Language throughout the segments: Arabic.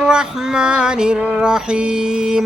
الرحمن الرحيم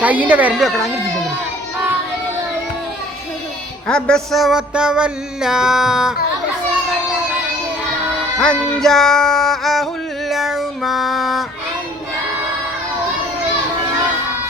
കയ്യിന്റെ വിരല് വെക്കണം അങ്ങനെ ചെയ്തെങ്കിലും أبس وتولى أن جاءه الأعمى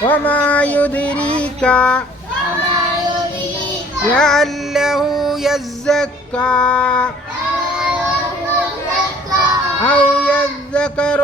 وما يدريك لعله يزكى أو يذكر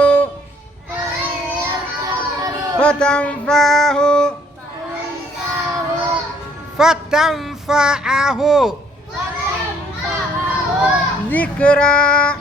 Fatamfahu fatamfahu Zikra.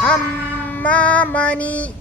Amma mani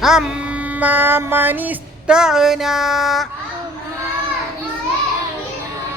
Amma mani istagna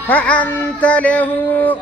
Fa'anta lahu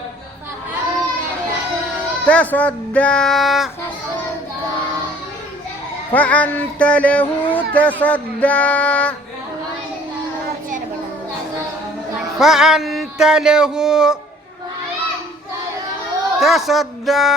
Tasadda. فأنت له تصدى. فأنت له تصدى.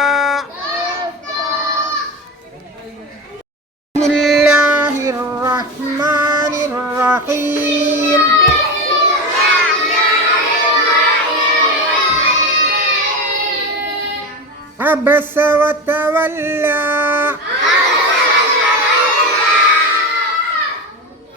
بسم الله الرحمن الرحيم. عبس وتولى.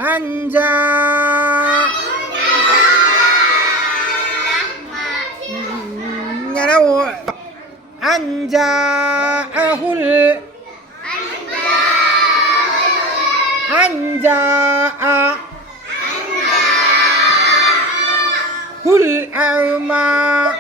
أنجا. يروا أن جاءه ال أن جاء كل أعمى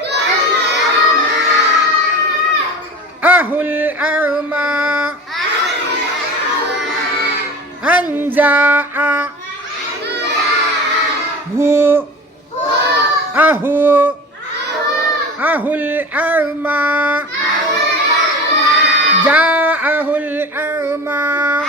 أهل أعمى أن جاء هو. أهو. أهو الأعمى جاءه الأعمى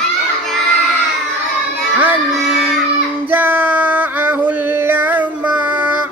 أن جاءه الأعمى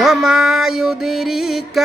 وما يدريك.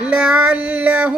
لعله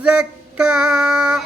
يزكى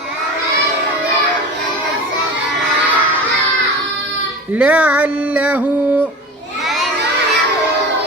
لعله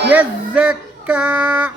يزكى.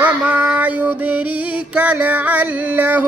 وما يدريك لعله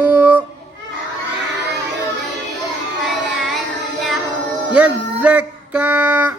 يزكى.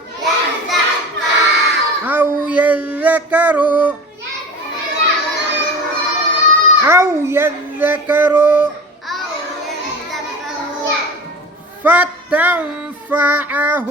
أو يذكر أو يذكر. فتنفعه.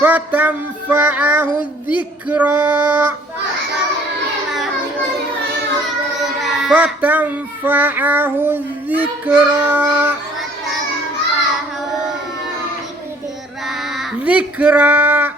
فتنفعه الذكرى. فتنفعه الذكرى. ذكرى.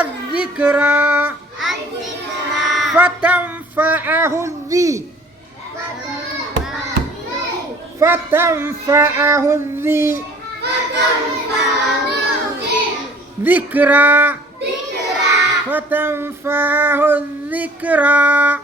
الذكرى. فتنفعه الذي فتنفعه الذي ذكرى. فتنفعه الذكرى.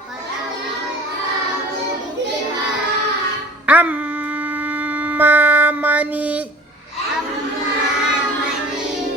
أما من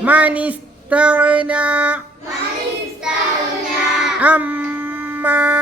من استغنى. أما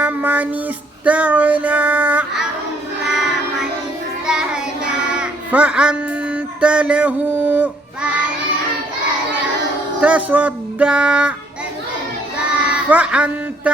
من استغنى فأنت له تصدى فأنت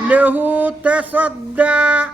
له تصدى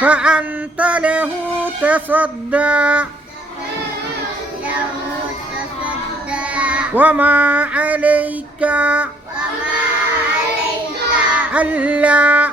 فأنت له تصدى وما عليك ألا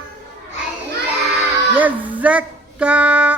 يزكى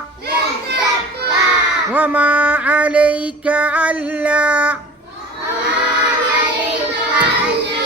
وما عليك ألا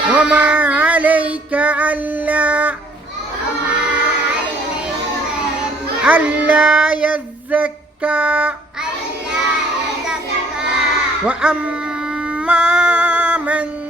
وما عليك ألا ألا يزكى وأما من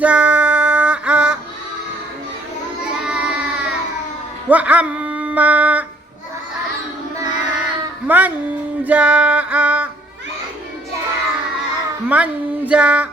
jaa. Wa amma. Manja manja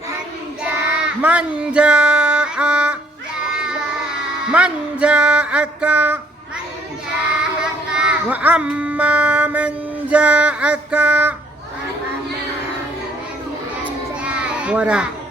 manja manja manja aka wa amma manja aka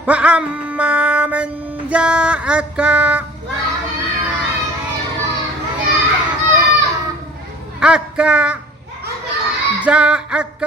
وأما من جاءك أك جاءك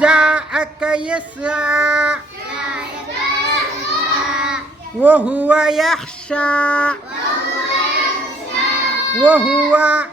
جاءك يسعى وهو يخشى وهو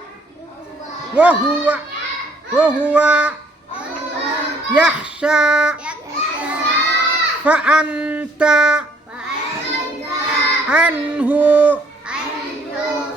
وهو وهو يخشى فأنت عنه.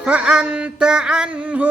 فأنت عنه.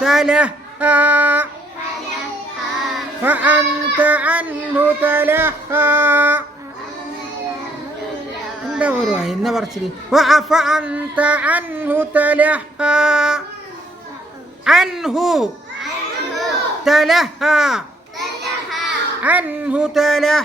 تلهى. فأنت عنه تلهى. فأنت عنه تلهى. عنه. تلهى. عنه تلهى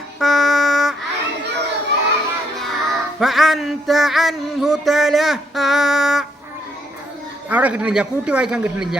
فأنت عنه تلهى അവിടെ കിട്ടണില്ല കൂട്ടി വായിക്കാൻ കിട്ടണില്ല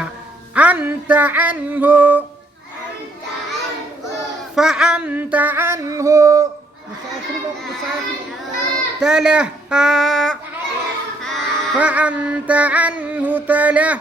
أنت عنه فأنت عنه تلهى فأنت عنه تلهى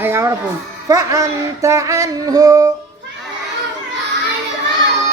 أي അവിടെ പോയി فأنت عنه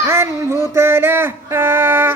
عنه تلهى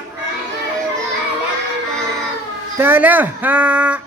تلهى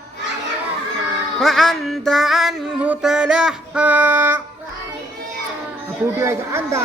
فأنت عنه تلهى കൂട്ടി വായിക്കാം എന്താ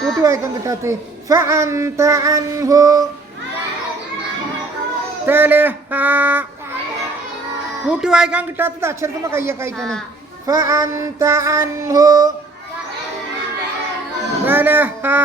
കൂട്ടി വായിക്കാൻ കിട്ടാത്ത فأنت عنه تلهى കൂട്ടി വായിക്കാൻ കിട്ടാത്തത് അക്ഷരത്തുമ്പോ കയ്യൊക്കെ ആയിട്ടാണ് فأنت عنه تلهى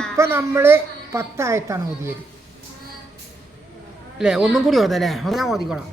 ഇപ്പൊ നമ്മള് പത്തായത്താണ് ഓതിയത് അല്ലേ ഒന്നും കൂടി ഓതല്ലേ ഞാൻ ഓതിക്കോളാം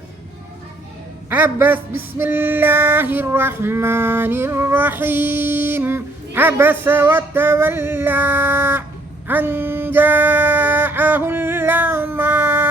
عبس بسم الله الرحمن الرحيم عبس وتولى أن جاءه الأعمى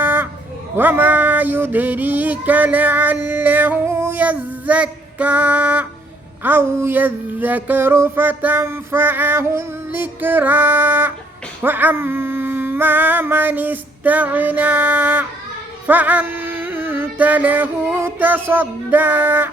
وما يدريك لعله يزكى أو يذكر فتنفعه الذكرى وأما من استغنى فأنت له تصدى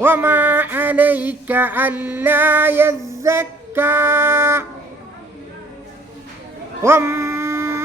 وما عليك ألا يزكى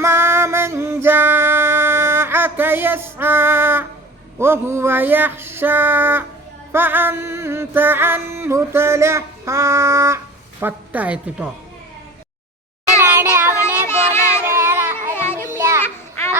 وأما من جاءك يسعى وهو يخشى فأنت عنه تلهى പത്തായത്തിട്ടോ അവനാണ് അവനെ പോലെ വേറെ ആരുമില്ല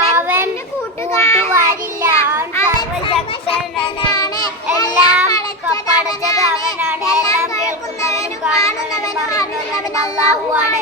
അവൻ കൂട്ടുകാരില്ല അവൻ സർവശക്തനാണ് എല്ലാം പടച്ചത് അവനാണ് എല്ലാം അറിയുന്നവനും അള്ളാഹുവാണ്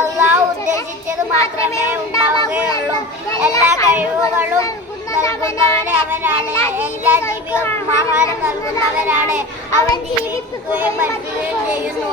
അള്ളാഹു ഉദ്ദേശിച്ചത് മാത്രമേ ഉണ്ടാവുകയുള്ളൂ. എല്ലാ കഴിവുകളും നൽകുന്നവന് അവനാണ് എല്ലാ ജീവികൾക്കും ആഹാരം നൽകുന്നവനാണ് അവൻ ജീവിക്കുകയും മരിക്കുകയും ചെയ്യുന്നു.